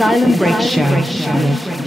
Asylum Break Show.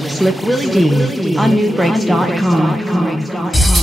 Slick Willy Dee on nubreaks.com.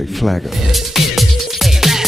DJ Flagger.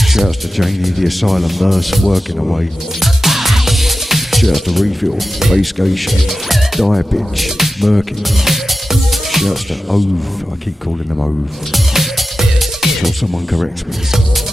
Shouts to Janie, the asylum nurse working away. Shouts to Refill, Base Geisha, Dire Bitch, Murky. Shouts to Ove. I keep calling them Ove. Until someone corrects me.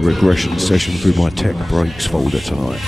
Regression session through my tech breaks folder tonight.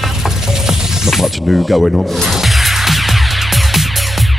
Not much new going on.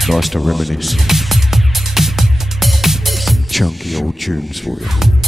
Nice to reminisce. Some chunky old tunes for you.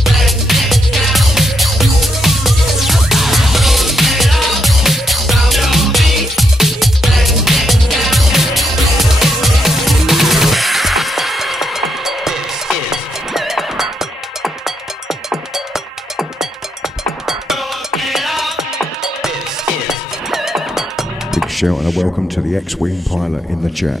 in the chat.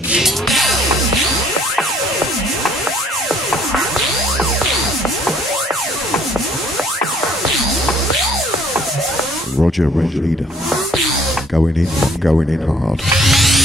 Roger, red leader. Going in, going in hard.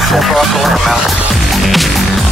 Center. Simple up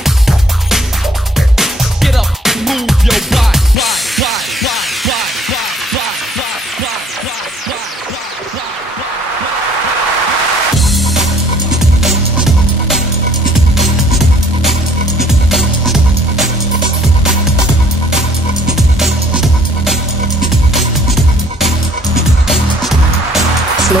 Willie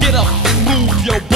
Get up and move your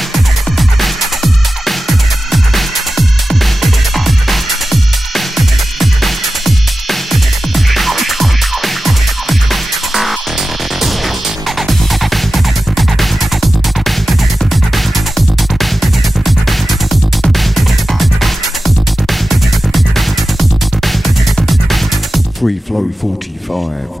Flow 45,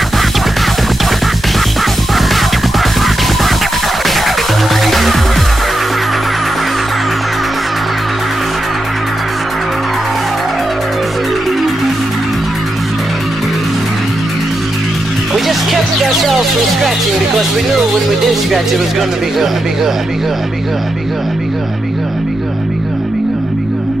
stopped ourselves from scratching because we knew when we did scratch it was gonna be good. Be good. Be good. Be good. Be good. Be good. Be good. Be good. Be good. Be good. Be good. Be good.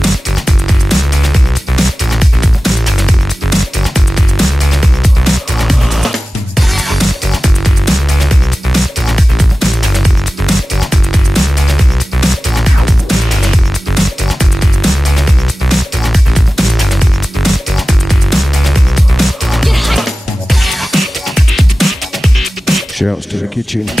Shouts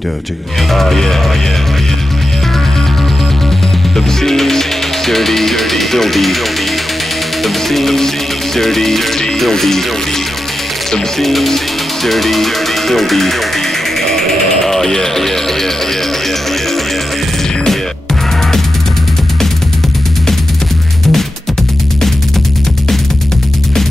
Dirty.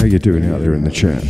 How you doing out there in the chat?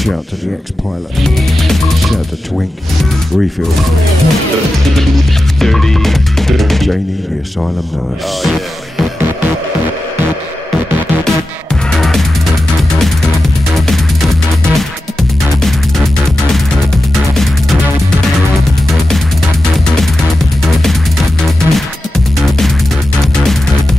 Shout to the ex-pilot. Shout to Twink. Refill. dirty, Janie, the asylum nurse. Oh,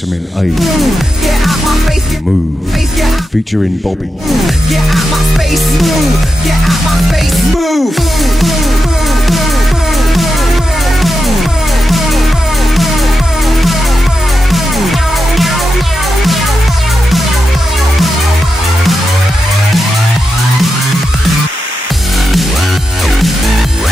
Specimen A. Move. Featuring Bobby. Get out my space, move. Get out my space, move.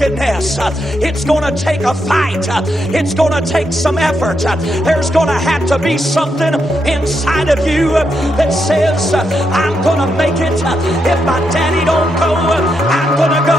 Uh, It's going to take a fight, it's going to take some effort. There's going to have to be something inside of you that says, I'm going to make it. If my daddy don't go, I'm going to go.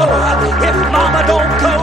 If mama don't go,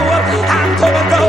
I'm going to go.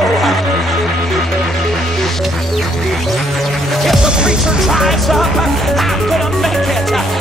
If the preacher dries up, I'm gonna make it.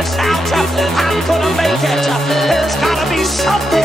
Breaks out, I'm gonna make it. There's gotta be something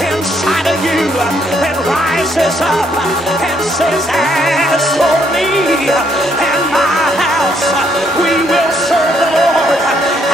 inside of you that rises up and says, As for me and my house, we will serve the Lord.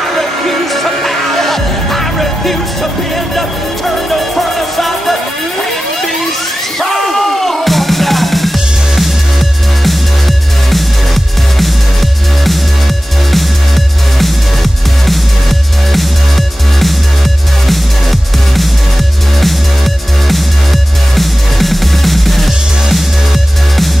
I refuse to bow. I refuse to bend. Turn the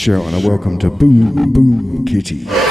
shout and a welcome to Boom Boom Kitty.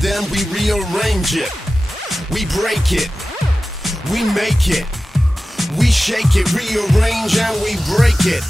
then we rearrange it. We break it. We make it. We shake it, rearrange and we break it.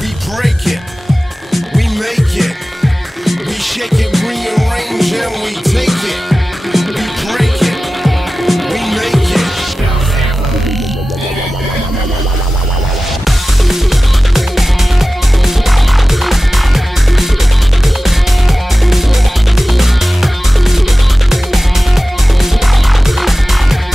We break it. We make it. We shake it, rearrange and we take it.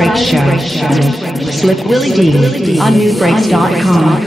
Break Show Slick Willy Dee on nubreaks.com.